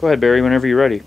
Go ahead, Barry, whenever you're ready.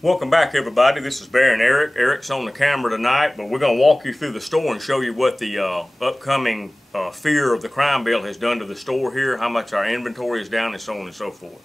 Welcome back, everybody. This is Barry and Eric. Eric's on the camera tonight, but we're going to walk you through the store and show you what the uh, upcoming uh, fear of the crime bill has done to the store here, how much our inventory is down, and so on and so forth.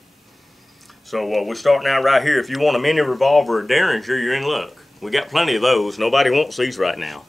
So uh, we're starting out right here. If you want a mini revolver or Derringer, you're in luck. We got plenty of those. Nobody wants these right now.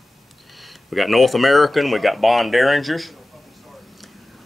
We got North American, we got Bond Derringers.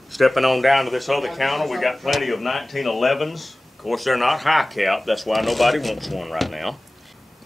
Stepping on down to this other counter, we got plenty of 1911s. Of course, they're not high cap. That's why nobody wants one right now.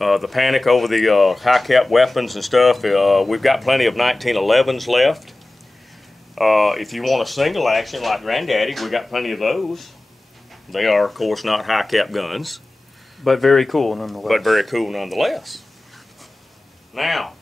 Uh, the panic over the uh, high cap weapons and stuff, uh, we've got plenty of 1911s left. Uh, if you want a single action like Granddaddy, we got plenty of those. They are, of course, not high cap guns. But very cool nonetheless. But very cool nonetheless. Now,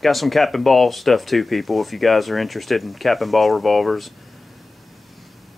got some cap and ball stuff too, people. If you guys are interested in cap and ball revolvers.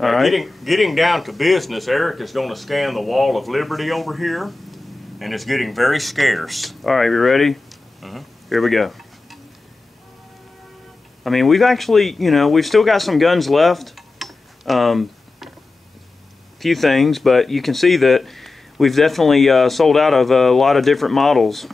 All right. Getting getting down to business, Eric is going to scan the wall of Liberty over here, and it's getting very scarce. All right, you ready? Uh -huh. Here we go. I mean, we've actually, you know, we've still got some guns left. Um, few things, but you can see that we've definitely uh, sold out of a lot of different models.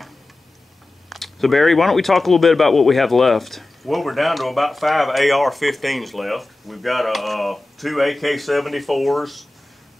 So Barry, why don't we talk a little bit about what we have left? Well, we're down to about five AR-15s left. We've got uh, two AK-74s.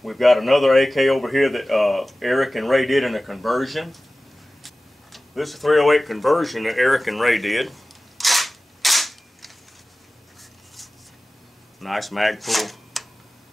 We've got another AK over here that uh, Eric and Ray did in a conversion. This is a 308 conversion that Eric and Ray did. Nice Magpul.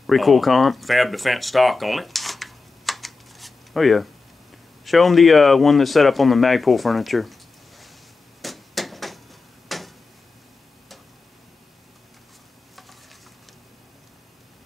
Recoil uh, comp. Fab Defense stock on it. Oh yeah. Show them the uh, one that's set up on the Magpul furniture.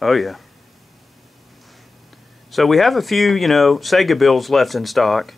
Oh yeah. So we have a few, you know, Sega bills left in stock.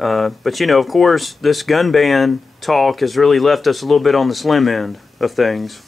Uh, but you know, of course, this gun ban talk has really left us a little bit on the slim end of things.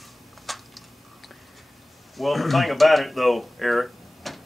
Well, the thing about it though, Eric,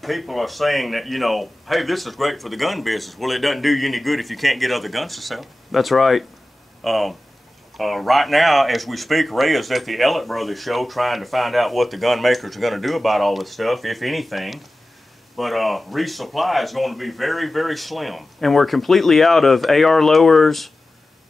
people are saying that, you know, hey, this is great for the gun business. Well, it doesn't do you any good if you can't get other guns to sell. That's right. Um, uh, right now, as we speak, Ray is at the Ellett Brothers show trying to find out what the gun makers are going to do about all this stuff, if anything. But uh, resupply is going to be very, very slim. And we're completely out of AR lowers,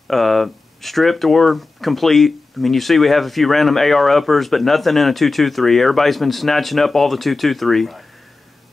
uh, stripped or complete. I mean, you see we have a few random AR uppers, but nothing in a 223. Everybody's been snatching up all the 223. Right.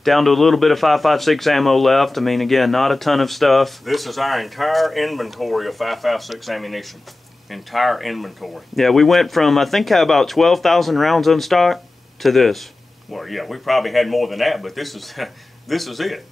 Down to a little bit of 5.56 ammo left. I mean, again, not a ton of stuff. This is our entire inventory of 5.56 ammunition entire inventory. Yeah, we went from I think about 12,000 rounds on stock to this. Well, yeah, we probably had more than that, but this is this is it.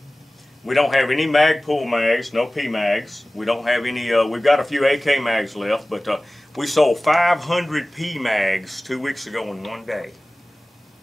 We don't have any Magpul mags, no P mags. We don't have any. Uh, we've got a few AK mags left, but uh, we sold 500 P mags two weeks ago in one day,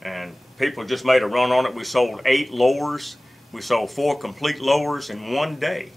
and people just made a run on it. We sold eight lowers. We sold four complete lowers in one day.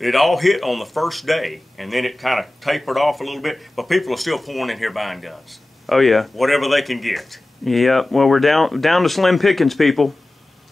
It all hit on the first day, and then it kind of tapered off a little bit, but people are still pouring in here buying guns. Oh, yeah. Whatever they can get. Yeah, well, we're down, down to slim pickings, people.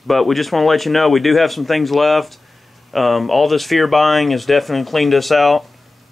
But we just want to let you know we do have some things left. Um, all this fear buying has definitely cleaned us out.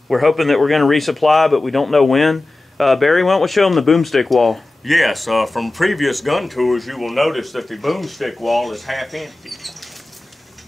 We're hoping that we're going to resupply, but we don't know when. Uh, Barry, why don't we show them the boomstick wall? Yes, uh, from previous gun tours, you will notice that the boomstick wall is half empty.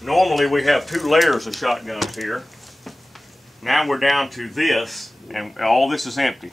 Normally we have two layers of shotguns here. Now we're down to this, and all this is empty.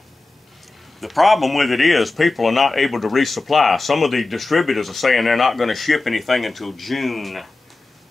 The problem with it is people are not able to resupply. Some of the distributors are saying they're not going to ship anything until June.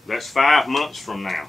That's five months from now.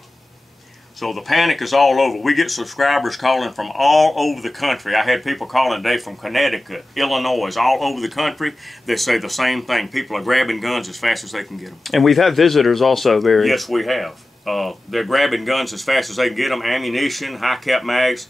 So the panic is all over. We get subscribers calling from all over the country. I had people calling today from Connecticut, Illinois, all over the country. They say the same thing. People are grabbing guns as fast as they can get them. And we've had visitors also, Barry. Yes, we have. Uh, they're grabbing guns as fast as they can get them, ammunition, high-cap mags.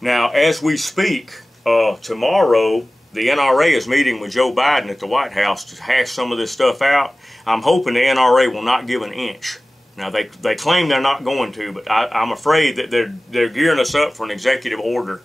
Now, as we speak, uh, tomorrow, the NRA is meeting with Joe Biden at the White House to hash some of this stuff out. I'm hoping the NRA will not give an inch now they they claim they're not going to, but I, am afraid that they're they're gearing us up for an executive order.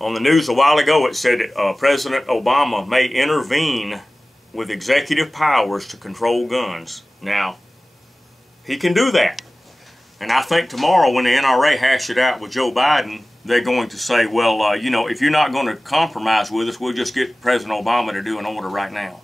On the news a while ago, it said that, uh, President Obama may intervene with executive powers to control guns. Now, he can do that. And I think tomorrow when the NRA hash it out with Joe Biden, they're going to say, well, uh, you know, if you're not going to compromise with us, we'll just get President Obama to do an order right now.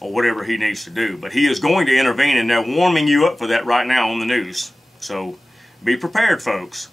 Or whatever he needs to do. But he is going to intervene, and they're warming you up for that right now on the news. So be prepared, folks.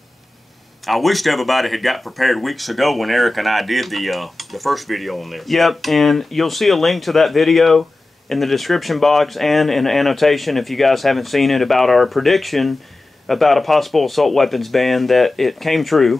I wished everybody had got prepared weeks ago when Eric and I did the uh, the first video on this. Yep, and you'll see a link to that video in the description box and an annotation if you guys haven't seen it about our prediction about a possible assault weapons ban that it came true.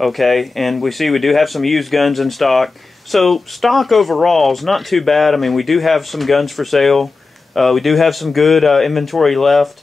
Okay, and we see we do have some used guns in stock. So stock overall is not too bad. I mean, we do have some guns for sale. Uh, we do have some good uh, inventory left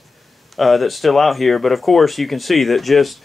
uh, that's still out here. But of course, you can see that just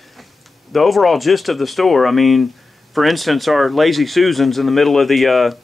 the overall gist of the store. I mean, for instance, our Lazy Susans in the middle of the uh,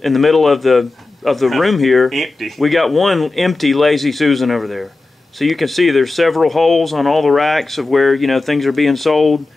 in the middle of the of the room here. Empty. We got one empty Lazy Susan over there. So you can see there's several holes on all the racks of where you know things are being sold,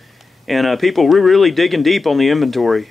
and uh, people we're really digging deep on the inventory.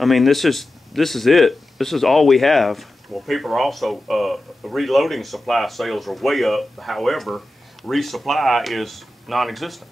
I mean, this is this is it. This is all we have. Well, people are also uh, reloading supply sales are way up. However, resupply is non-existent.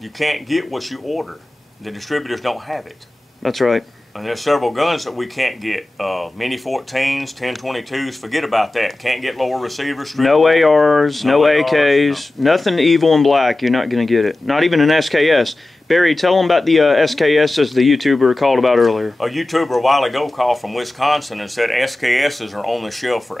You can't get what you order. The distributors don't have it. That's right. And there's several guns that we can't get. Uh, Mini 14s, 1022s, forget about that. Can't get lower receivers. No ARs, no, No ARs, AKs, nothing evil and black. You're not going to get it. Not even an SKS. Barry, tell them about the uh, SKS as the YouTuber called about earlier. A YouTuber a while ago called from Wisconsin and said SKSs are on the shelf for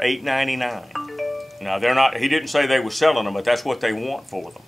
$8.99. Now they're not. He didn't say they were selling them, but that's what they want for them.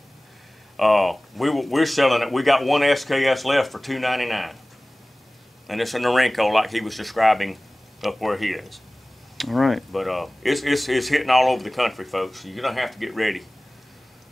Uh, we were- selling it. We got one SKS left for $2.99, and it's a Norinco like he was describing up where he is. All right. But uh, it's, it's, it's hitting all over the country, folks. You're going to have to get ready.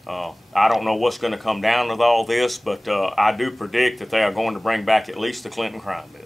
Uh, I don't know what's going to come down with all this, but uh, I do predict that they are going to bring back at least the Clinton crime bill.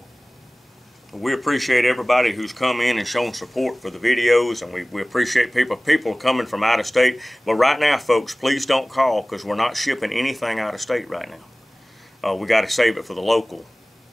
We appreciate everybody who's come in and shown support for the videos, and we, we appreciate people people coming from out of state. But right now, folks, please don't call because we're not shipping anything out of state right now. Uh, we got to save it for the local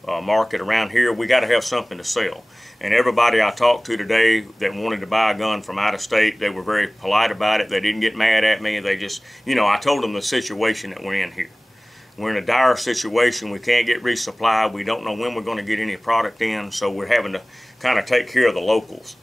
uh, market around here. We got to have something to sell. And everybody I talked to today that wanted to buy a gun from out of state, they were very polite about it. They didn't get mad at me. They just, you know, I told them the situation that we're in here. We're in a dire situation. We can't get resupplied. We don't know when we're going to get any product in, so we're having to kind of take care of the locals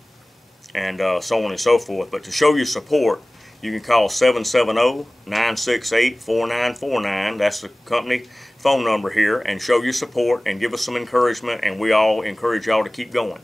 and uh, so on and so forth. But to show you support, you can call 770-968-4949. That's the company phone number here and show your support and give us some encouragement and we all encourage y'all to keep going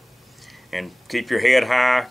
and keep your head high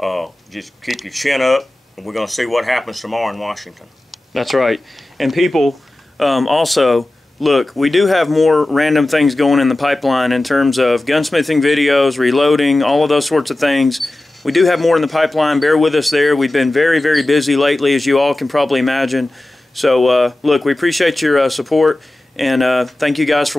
uh, just keep your chin up and we're going to see what happens tomorrow in Washington That's right. And people, um, also, look, we do have more random things going in the pipeline in terms of gunsmithing videos, reloading, all of those sorts of things. We do have more in the pipeline. Bear with us there. We've been very, very busy lately, as you all can probably imagine. So, uh, look, we appreciate your uh, support. And uh, thank you guys for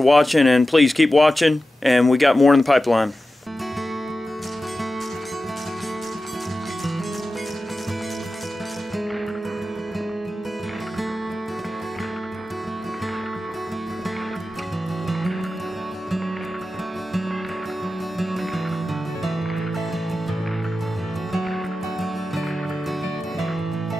watching. And please keep watching. And we got more in the pipeline.